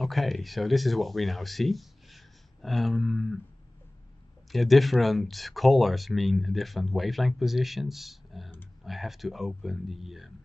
okay, so this is what we now see. Um, yeah, different colors mean different wavelength positions. Um, I have to open the um,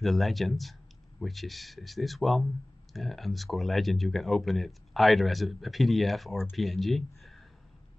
the legend, which is, is this one, uh, underscore legend. You can open it either as a, a, PDF or a PNG.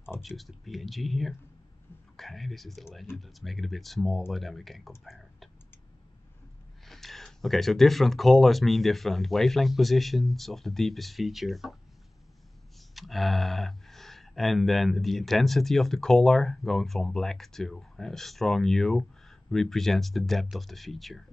I'll choose the PNG here. Okay, this is the legend. Let's make it a bit smaller, then we can compare it. Okay, so different colors mean different wavelength positions of the deepest feature. Uh, and then the intensity of the color, going from black to uh, strong hue, represents the depth of the feature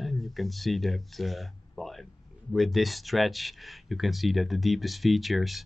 and you can see that uh, well, with this stretch you can see that the deepest features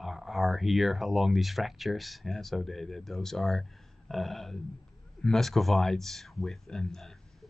are, are here along these fractures yeah so they, they, those are uh, muscovites with an, uh,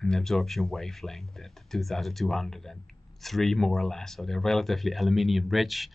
an absorption wavelength at 2203 more or less. So they're relatively aluminium rich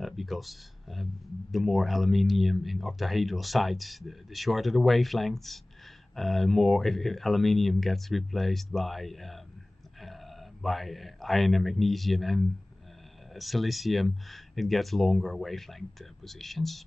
uh, because um, the more aluminium in octahedral sites, the, the shorter the wavelengths. Uh, more if, if, aluminium gets replaced by um, uh, by iron and magnesium and uh, silicium, it gets longer wavelength uh, positions.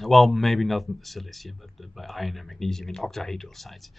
Well, maybe not silicium, but by iron and magnesium in octahedral sites.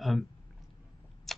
Um,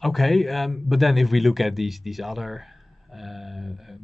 okay, um, but then if we look at these these other uh,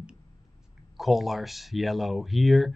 colors, yellow here,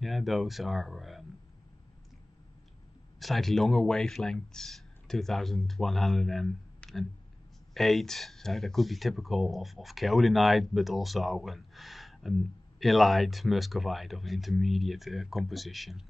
yeah, those are slightly longer wavelengths, 2108. So that could be typical of, of kaolinite, but also an, an illite muscovite of intermediate uh, composition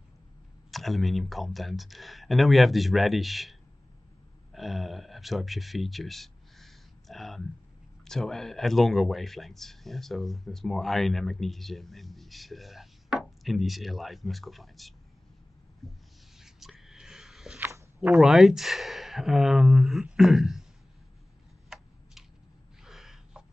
aluminium content. And then we have these reddish uh, absorption features. Um, so at, at, longer wavelengths. Yeah, so there's more iron and magnesium in these uh, in these illite muscovites. All right. Um,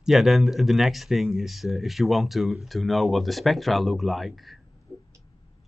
yeah, then the next thing is uh, if you want to to know what the spectra look like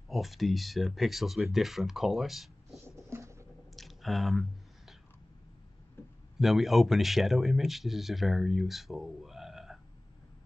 of these uh, pixels with different colors. Um, then we open a shadow image. This is a very useful uh,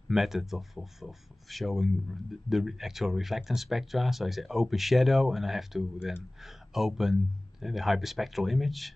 method of, of, of, showing the, the, actual reflectance spectra. So I say open shadow and I have to then open the hyperspectral image,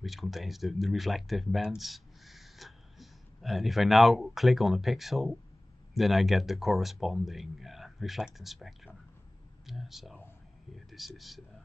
which contains the, the reflective bands. And if I now click on a pixel, then I get the corresponding uh, reflectance spectrum. So here this is uh,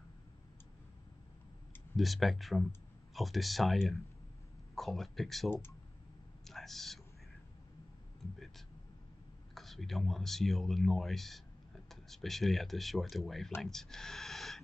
the spectrum of the cyan colored pixel. Let's zoom in a bit because we don't want to see all the noise, at, especially at the shorter wavelengths.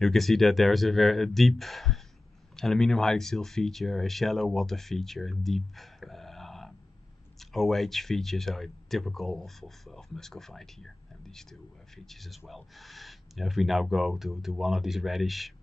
You can see that there's a very a deep aluminum hydroxyl feature, a shallow water feature, a deep uh, OH feature, so typical of, of, of muscovite here, and these two uh, features as well if we now go to, to one of these reddish,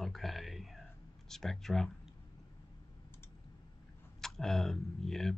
okay, spectra. Um, yep.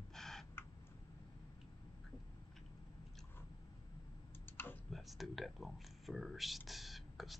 Let's do that one first, because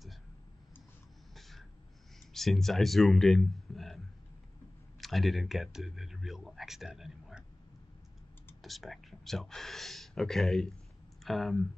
since I zoomed in, um, I didn't get the, the, the real extent anymore. The spectrum. So, okay. Um,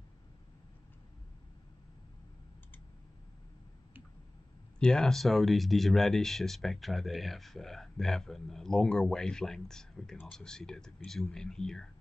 Yeah, so these these reddish spectra they have uh, they have a uh, longer wavelength. We can also see that if we zoom in here,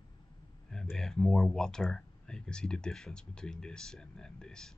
and they have more water. You can see the difference between this and, and this.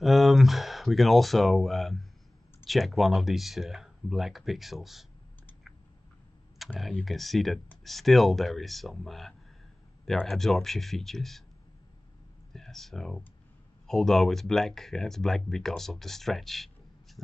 Um, we can also um, check one of these uh, black pixels. Uh, you can see that still there is some uh, there are absorption features. Yeah, so although it's black, it's black because of the stretch.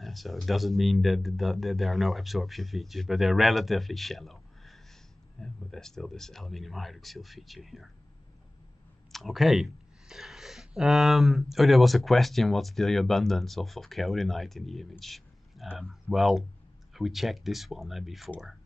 Uh, so it doesn't mean that, that, that, there are no absorption features, but they're relatively shallow. Uh, but there's still this aluminium hydroxyl feature here. Okay. Um, oh, there was a question, what's the abundance of, of kaolinite in the image? Um, well, we checked this one uh, before.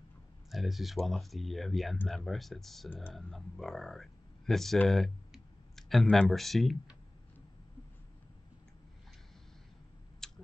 And this is one of the uh, the end members. That's uh, number, that's uh, end member C.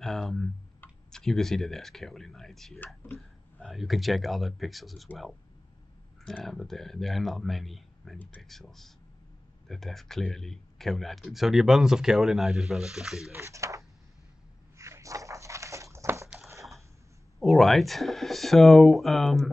um, you can see that there's kaolinite here. Uh, you can check other pixels as well, uh, but there, there are not many many pixels that have clearly So the abundance of kaolinite is relatively low. All right, so um,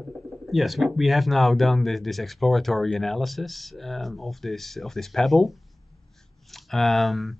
yes, we, we have now done this, this exploratory analysis um, of this of this pebble. Um,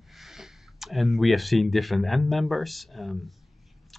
and we have seen different end members. Um,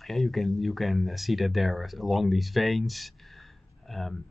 yeah, you can you can see that there along these veins. Um,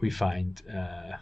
we find uh,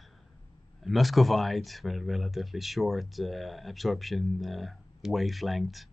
muscovite with a relatively short uh, absorption uh, wavelength.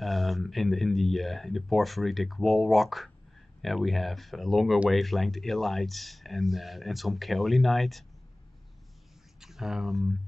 Um, in the in the uh, in the porphyritic wall rock, we have a longer wavelength illites and and some kaolinite. Um,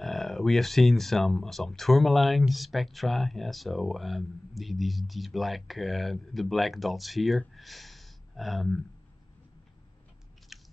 uh, we have seen some some tourmaline spectra. Yeah, so um, the, these these black uh, the black dots here, um,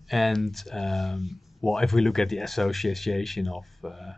and um, well, if we look at the association of uh,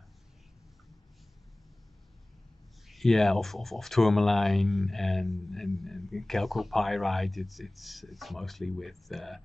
yeah of, of, of tourmaline and, and, and chalcopyrite, it's it's it's mostly with uh,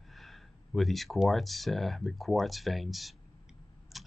with these quartz uh, with quartz veins.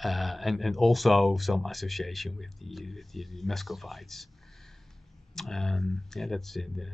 Uh, and, and also some association with the, with the, the muscovites. Um, yeah, that's in the,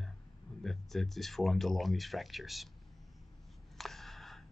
that, that is formed along these fractures.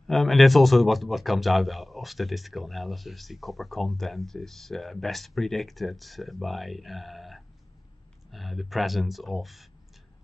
Um, and that's also what, what comes out of statistical analysis. The copper content is uh, best predicted by uh, uh, the presence of,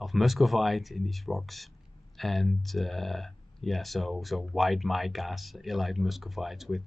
of muscovite in these rocks. And uh, yeah, so, so white micas, illite muscovites with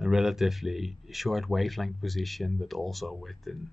a relatively short wavelength position, but also with an,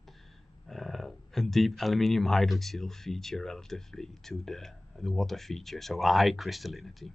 uh, a deep aluminium hydroxyl feature relatively to the, the water feature, so high crystallinity.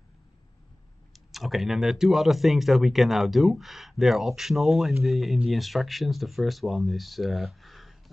Okay, and then there are two other things that we can now do. They are optional in the in the instructions. The first one is uh,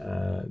uh,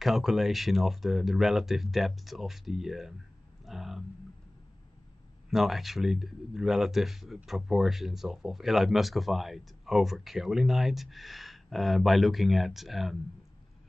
calculation of the the relative depth of the um, um, no, actually, the relative proportions of, of illite muscovite over kaolinite uh, by looking at um,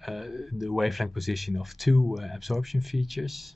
uh, the wavelength position of two uh, absorption features.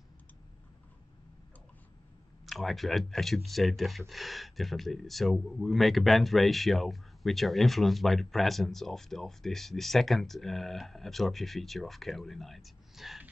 Oh, actually, I, I, should say it different, differently. So we make a band ratio which are influenced by the presence of, the, of this the second uh, absorption feature of kaolinite.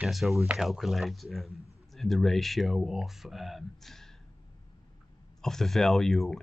Yeah, so we calculate um, the ratio of um, of the value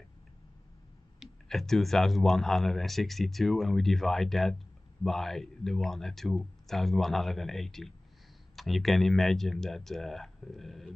at 2162 and we divide that by the one at 2180 and you can imagine that uh, uh,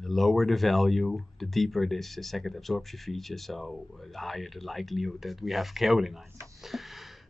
the lower the value the deeper this uh, second absorption feature so uh, the higher the likelihood that we have kaolinite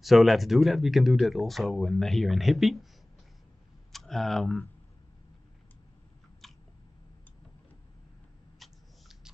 so let's do that. We can do that also in, here in HypPy um,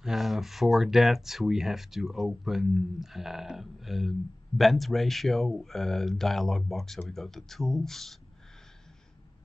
Uh, for that, we have to open uh, a band ratio uh, dialog box. So we go to Tools,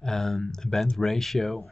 um, band ratio.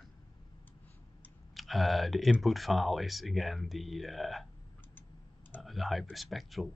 Uh, the input file is again the uh, the hyperspectral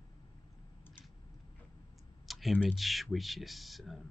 image, which is um,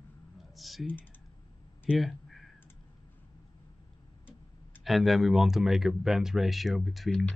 let's see here. And then we want to make a band ratio between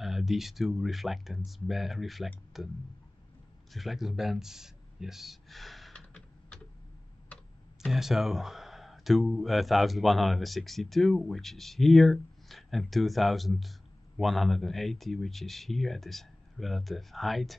uh, these two reflectance ba reflectant reflectance bands yes yeah so 2162 which is here and 2180 which is here at this relative height.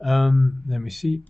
Um, let me see.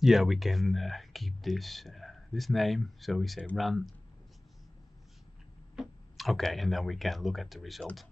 Yeah we can uh, keep this uh, this name. So we say run. Okay, and then we can look at the result.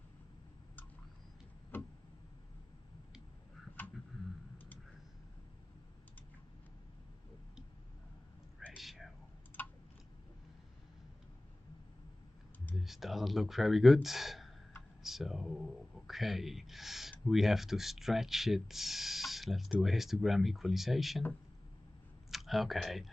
Ratio. This doesn't look very good. So, okay, we have to stretch it. Let's do a histogram equalization. Okay.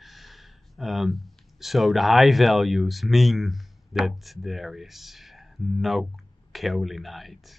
Um, so the high values mean that there is no kaolinite,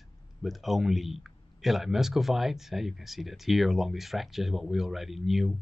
but only illite muscovite. Uh, you can see that here along these fractures, what we already knew.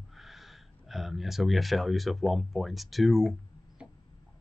Um, yeah, so we have values of 1.2,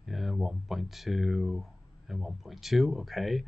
yeah, 1.2, and 1.2, okay.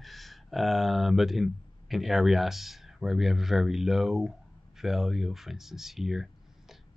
Um, but in, in areas where we have a very low value, for instance here,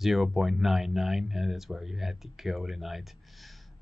0.99, and that's where you had the kaolinite.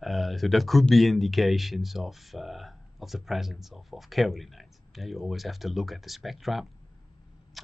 Uh, so that could be indications of uh, of the presence of, of kaolinite. Yeah, you always have to look at the spectra.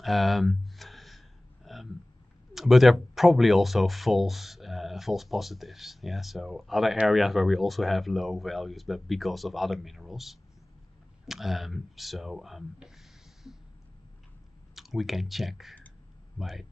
Um, um, but there are probably also false uh, false positives. Yeah, so other areas where we also have low values, but because of other minerals. Um, so um, we can check by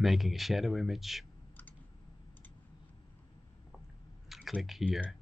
making a shadow image click here.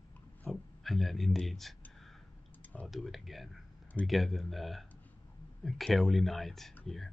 Oh, and then indeed, I'll do it again. We get an, uh, a kaolinite here.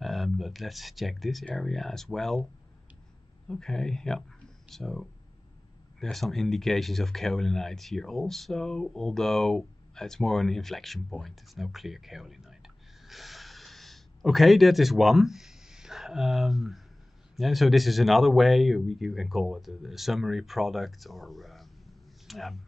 Um, but let's check this area as well. Okay, yeah. So there's some indications of kaolinite here also, although it's more an inflection point. It's no clear kaolinite. Okay, that is one. Um, yeah, so this is another way we you can call it a, a summary product or um,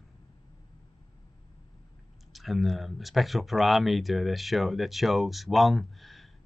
and um, a spectral parameter that show that shows one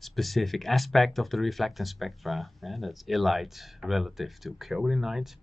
specific aspect of the reflectance spectra, and that's illite relative to kaolinite.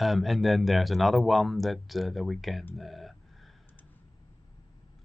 Um, and then there's another one that uh, that we can uh,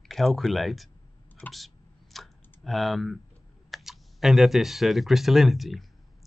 calculate. Oops. Um, and that is uh, the crystallinity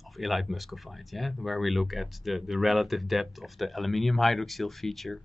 of illite muscovite, yeah, where we look at the, the relative depth of the aluminium hydroxyl feature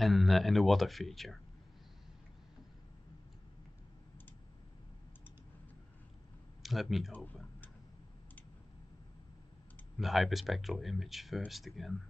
and, uh, and the water feature. Let me open the hyperspectral image first again.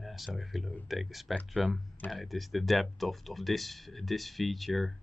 Uh, so if we look, take a spectrum, it is the depth of, of this this feature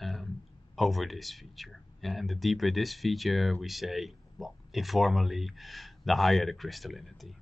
um, over this feature. And the deeper this feature, we say, well, informally, the higher the crystallinity.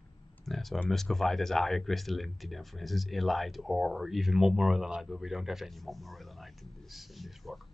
Yeah, so a muscovite has a higher crystallinity than, for instance, illite or even montmorillonite, but we don't have any montmorillonite in this in this rock.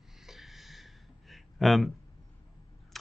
Um,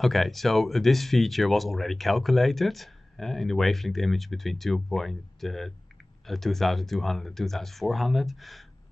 okay, so this feature was already calculated uh, in the wavelength image between 2.2200 uh, uh, and 2400.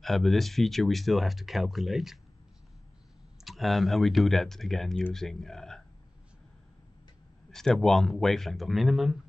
Uh, but this feature we still have to calculate. Um, and we do that again using uh, step one wavelength of minimum.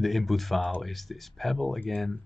The input file is this pebble again.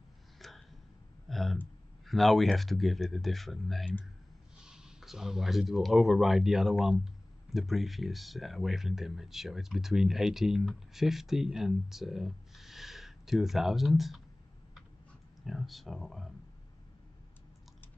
Um, now we have to give it a different name because otherwise it will override the other one, the previous uh, wavelength image. So it's between 1850 and uh, 2000. Yeah, so um,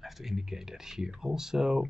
I have to indicate that here also.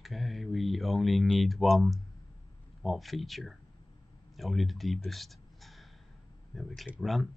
Okay, we only need one one feature, only the deepest. Then we click run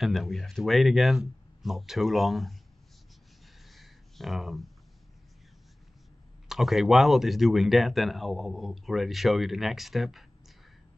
and then we have to wait again not too long. Um, okay while it is doing that then I'll, I'll, already show you the next step.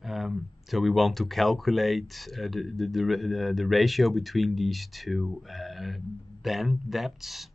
Um, so we want to calculate uh, the, the, the, the, ratio between these two uh, band depths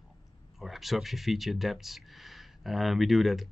or absorption feature depths. Uh, we do that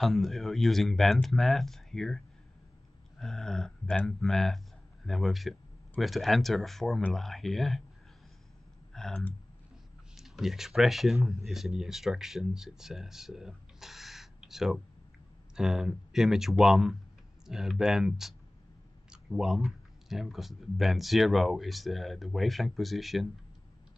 on, uh, using band math here. Uh, band math and then we have to we have to enter a formula here. Um, the expression is in the instructions. It says uh, so um, image one, uh, band one, yeah, because band zero is the the wavelength position,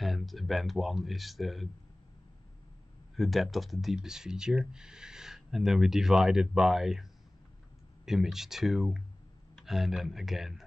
and band one is the the depth of the deepest feature, and then we divide it by image two, and then again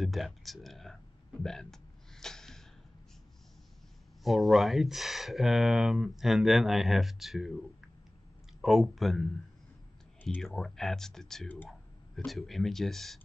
the depth uh, band. All right, um, and then I have to open here or add the two the two images.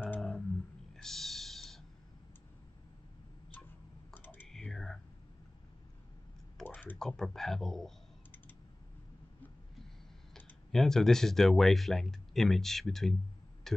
Um, yes. So go here. Copper pebble. Yeah, so this is the wavelength image between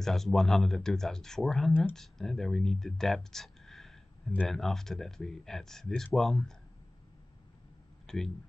2100 and 2400. Uh, there we need the depth. And then after that we add this one between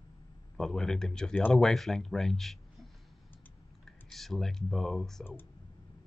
well, the wavelength image of the other wavelength range. Okay, select both. Oh,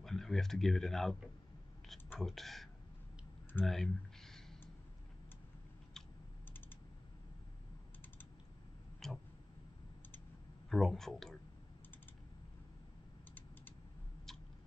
and we have to give it an output name. Oh, wrong folder.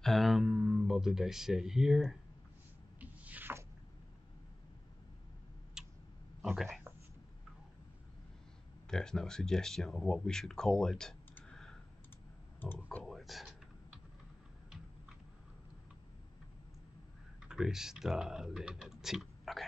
Um, what did I say here? Okay. There's no suggestion of what we should call it. We'll call it crystallinity. Okay.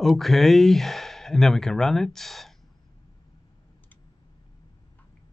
Okay, and then we can run it.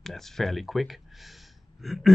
That's fairly quick.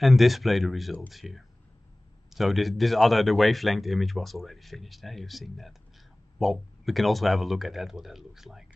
and display the results here. So this, this other, the wavelength image was already finished. Eh? You've seen that. Well, we can also have a look at that, what that looks like.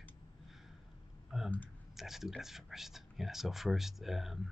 Um, let's do that first. Yeah, so first um,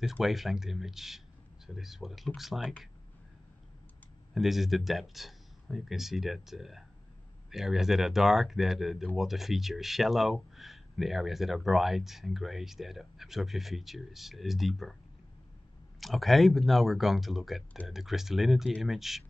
this wavelength image. So this is what it looks like. And this is the depth. You can see that uh, areas that are dark, that the, the water feature is shallow. The areas that are bright and grayish, there the absorption feature is, is deeper. Okay, but now we're going to look at the, the crystallinity image.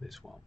This one.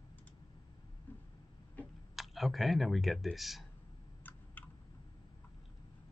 Okay, then we get this.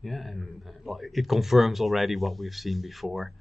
Yeah, and uh, well, it confirms already what we've seen before,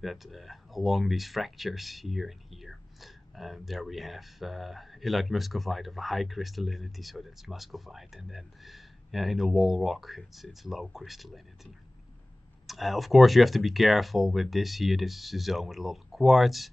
that uh, along these fractures here and here, um, there we have uh, illite muscovite of a high crystallinity, so that's muscovite, and then in the wall rock, it's it's low crystallinity. Uh, of course, you have to be careful with this here. This is a zone with a lot of quartz.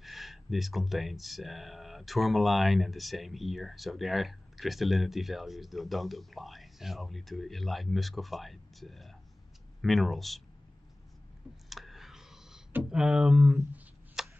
This contains uh, tourmaline, and the same here. So their crystallinity values do, not apply uh, only to illite muscovite uh, minerals. Um,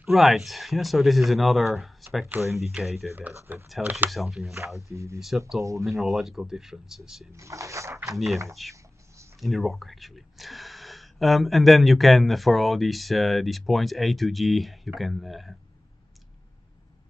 right, yeah, so this is another spectral indicator that, that tells you something about the, the subtle mineralogical differences in, in the image, in the rock actually. Um, and then you can, for all these uh, these points A to G, you can uh,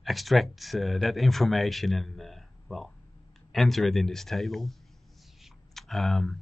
extract uh, that information and, uh, well, enter it in this table. Um,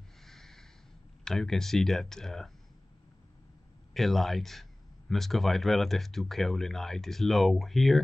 now you can see that uh, illite muscovite relative to kaolinite is low here.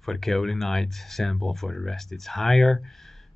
For the kaolinite sample, for the rest it's higher.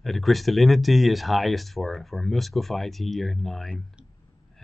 Uh, the crystallinity is highest for, for muscovite here, 9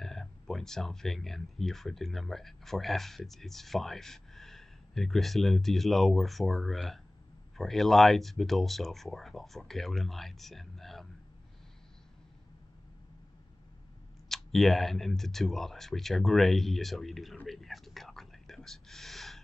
uh, point something, and here for the number for F it's, it's 5. And the crystallinity is lower for uh, for illite, but also for well for kaolinite and um, Yeah, and, and the two others, which are gray here, so you do not really have to calculate those.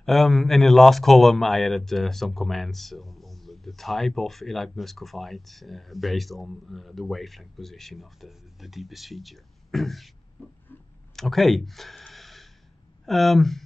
Um, and in the last column, I added uh, some comments on, on the, type of illite muscovite uh, based on uh, the wavelength position of the, the deepest feature. okay. Um,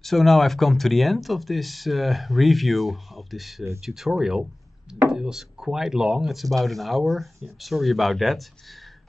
so now I've come to the end of this uh, review of this uh, tutorial. It was quite long, it's about an hour. Yeah, sorry about that.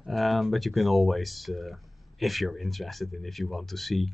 Um, but you can always, uh, if you're interested and if you want to see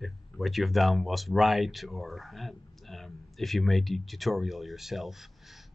if what you've done was right or uh, um, if you made the tutorial yourself,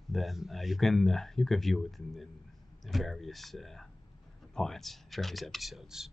then uh, you can uh, you can view it in, in various uh, parts, various episodes.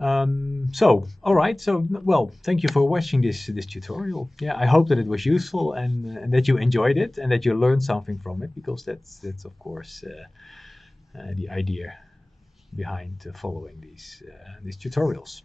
Um, so, all right. So, well, thank you for watching this this tutorial. Yeah, I hope that it was useful and, uh, and that you enjoyed it and that you learned something from it because that's that's of course the idea behind following these, uh, these tutorials.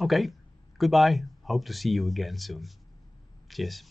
Okay, goodbye. Hope to see you again soon. Cheers.